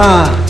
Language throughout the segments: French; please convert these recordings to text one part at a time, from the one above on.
Ah.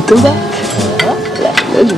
Tomates. Voilà, là, là,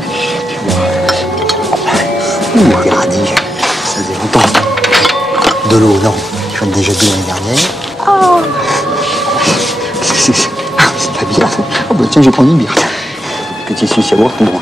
ça faisait longtemps. De l'eau, non. J'en ai déjà bu l'année dernière. C'est c'est- ah, c'est pas bien. Ah bah tiens, je vais prendre une bière. Petit suisse yaourt, bon,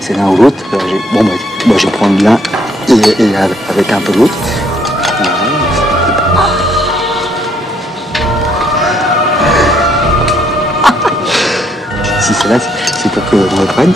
c'est l'un ou l'autre. J'ai- Bon, bah, bah, je vais prendre l'un et, et avec- un peu l'autre. Si c'est là, c'est- pour qu'on le prenne.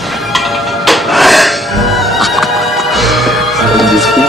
Ça va me détruire,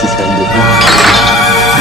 si ça va me détruire.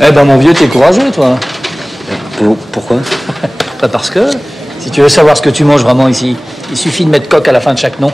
Eh ben mon vieux, t'es courageux, toi. Pour- Pourquoi? Pas parce que, si tu veux savoir ce que tu manges vraiment ici, il suffit de mettre coq à la fin de chaque nom.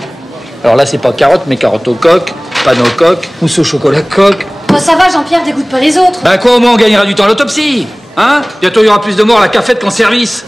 Alors là, c'est pas carotte, mais carotte au coq, panne au coq, mousse au chocolat coq. Bon, ça va, Jean-Pierre, dégoûte pas les autres. Ben quoi, au moins, on gagnera du temps à l'autopsie Hein Bientôt, il y aura plus de morts à la cafette qu'en service.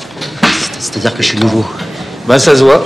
C'est-à-dire que je suis nouveau. Ben, ça se voit.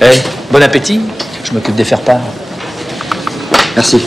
Eh, bon appétit. Je m'occupe des faire part. Merci.